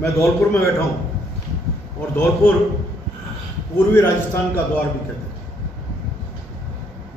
मैं धौलपुर में बैठा हूँ। और धौलपुर पूर्वी राजस्थान का द्वार भी कहते हैं।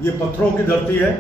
ये पत्थरों की धरती है,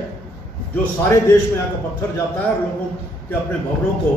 जो सारे देश में आकर पत्थर जाता है और लोगों के अपने भवनों को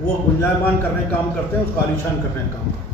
वो गुंजायमान करने काम करते हैं, उसको आलिशान करने काम करते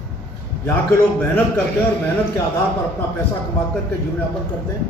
यहाँ के लोग मेहनत करते हैं और मेहनत के आधार पर अपना पैसा कमा करके जीवन यापन करते हैं,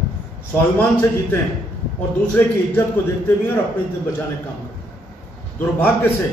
स्वाभिमान से जीते हैं और दूसरे की इज़्ज़त को देखते भी हैं और अपनी इज़्ज़त बचाने का काम करते हैं। दुर्भाग्य से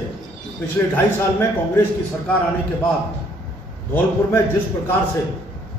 पिछले ढाई साल में कांग्रेस की सरकार आने के बाद धौलपुर में जिस प्रकार से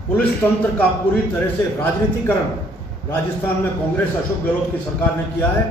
पुलिस तंत्र का पूरी तरह से राजनीतिकरण राजस्थान में कांग्रेस अशोक गहलोत की सरकार ने किया है,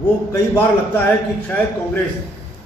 वो कई बार लगता है कि शायद कांग्रेस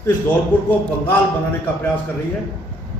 इस धौलपुर को बंगाल बनाने का प्रयास कर रही है।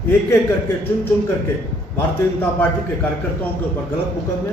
एक एक करके चुन चुन करके भारतीय जनता पार्टी के कार्यकर्ताओं के ऊपर गलत मुकदमे,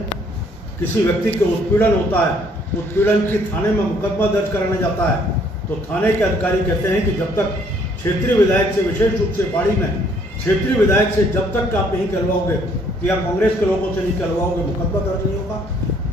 किसी व्यक्ति के उत्पीड़न होता है, उत्पीड़न की थाने में मुकदमा दर्ज कराने जाता है तो थाने के अधिकारी कहते हैं कि जब तक क्षेत्रीय विधायक से विशेष रूप से बाड़ी में क्षेत्रीय विधायक से जब तक आप नहीं करवाओगे या कांग्रेस के लोगों से नहीं करवाओगे, मुकदमा दर्ज नहीं होगा।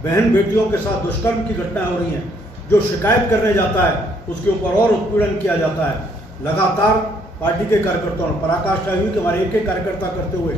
बहन बेटियों के साथ दुष्कर्म की घटनाएँ हो रही हैं। जो शिकायत करने जाता है, उसके ऊपर और उत्पीड़न किया जाता है। लगातार पार्टी के कार्यकर्ताओं ने, पराकाष्ठा हुई कि हमारे एक एक कार्यकर्ता करते हुए,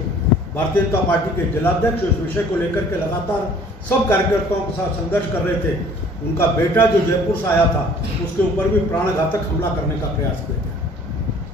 भारतीय जनता पार्टी के जिलाध्यक्ष इस विषय को लेकर के लगातार सब कार्यकर्ताओं के साथ संघर्ष कर रहे थे। उनका बेटा जो जयपुर से आया था, उसके ऊपर भी प्राणघातक हमला करने का प्रयास किया गया।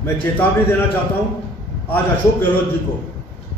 मैं चेतावनी देना चाहता हूँ, आज अशोक गहलोत जी को,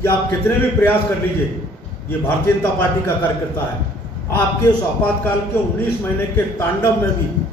कि आप कितने भी प्रयास कर लीजिए, ये भारतीय जनता पार्टी का कार्यकर्ता है। आपके उस आपातकाल के 19 महीने के तांडव में भी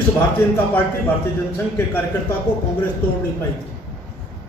इस भारतीय जनता पार्टी, भारतीय जनसंघ के कार्यकर्ता को कांग्रेस तोड़ नहीं पाई थी।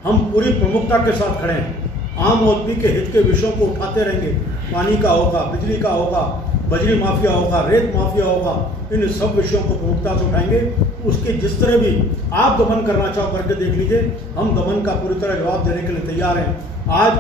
हम पूरी प्रमुखता के साथ खड़े हैं। आम आदमी के हित के विषयों को उठाते रहेंगे। पानी का होगा, बिजली का होगा, बजरी माफिया होगा, रेत माफिया होगा, इन सब विषयों को प्रमुखता से उठाएँगे। उसके जिस तरह भी आप दमन करना चाहो करके देख लीजिए, हम दमन का पूरी तरह जवाब देने के लिए तैयार हैं। आज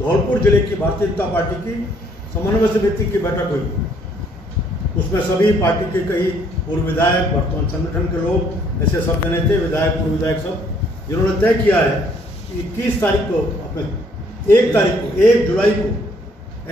धौलपुर ज़िले की भारतीय जनता पार्टी की समन्वय समिति की बैठक हुई। उसमें सभी पार्टी के कई पूर्व विधायक, वर्तमान संगठन के लोग, ऐसे सब जने थे, विधायक, पूर्व विधायक सब, जिन्होंने तय किया है कि इक्कीस तारीख को, अपने एक तारीख को, एक जुलाई को,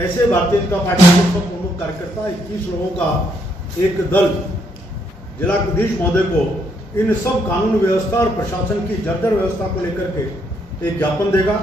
ऐसे भारतीय जनता पार्टी के सब प्रमुख कार्यकर्ता, इक्कीस लोगों का एक दल जिला अधीश महोदय को इन सब कानून व्यवस्था और प्रशासन की जर्जर व्यवस्था को लेकर के एक ज्ञापन देगा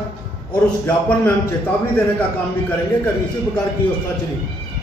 और उस ज्ञापन में हम चेतावनी देने का काम भी करेंगे कि इसी प्रकार की व्यवस्था चली।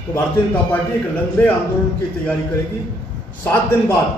तो भारतीय जनता पार्टी एक लंबे आंदोलन की तैयारी करेगी। सात दिन बाद,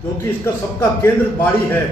क्योंकि इसका सबका केंद्र बाड़ी है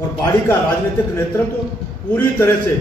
और बाड़ी का राजनीतिक नेतृत्व पूरी तरह से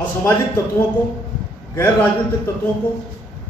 असामाजिक तत्वों को, गैर राजनीतिक तत्वों को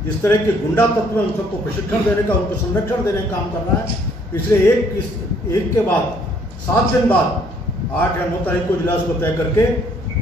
जिस तरह के गुंडा तत्व हैं, उन सबको प्रशिक्षण देने का, उनको संरक्षण देने का काम कर रहा है। इसलिए एक इस एक के बाद, सात दिन बाद, आठ या नौ तारीख को इजलास को तय करके,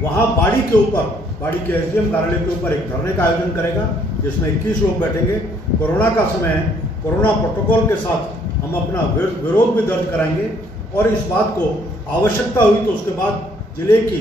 वहाँ बाड़ी के ऊपर, बाड़ी के एसडीएम कार्यालय के ऊपर एक धरने का आयोजन करेगा, जिसमें इक्कीस लोग बैठेंगे। कोरोना का समय है, कोरोना प्रोटोकॉल के साथ हम अपना विरोध भी दर्ज कराएँगे। और इस बात को आवश्यकता हुई तो उसके बाद ज़िले की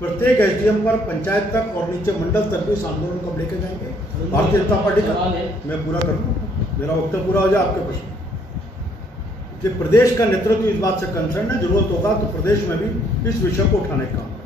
प्रत्येक एसडीएम पर, पंचायत तक और नीचे मंडल तक भी इस आंदोलन को लेके जाएँगे। भारतीय जनता पार्टी का मैं पूरा कर? मेरा वक्तव्य पूरा हो जाए आपके प्रश्न। कि प्रदेश का नेतृत्व इस बात से कंसर्न है, ज़रूरत होगा तो प्रदेश में भी इस विषय को उठाने का।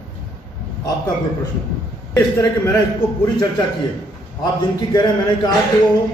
आपका कोई प्रश्न? इस तरह के मैंने इसको पूरी चर्चा की है। आप जिनकी कह रहे हैं, मैंने कहा कि वो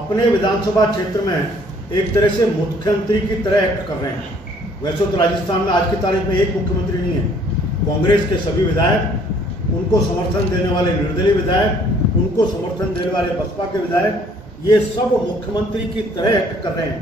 अपने विधानसभा क्षेत्र में एक तरह से मुख्यमंत्री की तरह एक्ट कर रहे हैं। वैसे तो राजस्थान में आज की तारीख में एक मुख्यमंत्री नहीं है। कांग्रेस के सभी विधायक, उनको समर्थन देने वाले निर्दलीय विधायक, उनको समर्थन देने वाले बसपा के विधायक, ये सब मुख्यमंत्री की तरह एक्ट कर रहे हैं।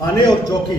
थाने और चौकी,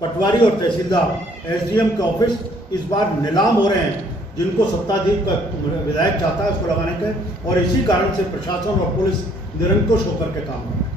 पटवारी और तहसीलदार एसडीएम के ऑफ़िस इस बार नीलाम हो रहे हैं, जिनको सत्ताधीश का विधायक चाहता है उसको लगाने के और इसी कारण से प्रशासन और पुलिस निरंकुश होकर के काम कर रहे हैं।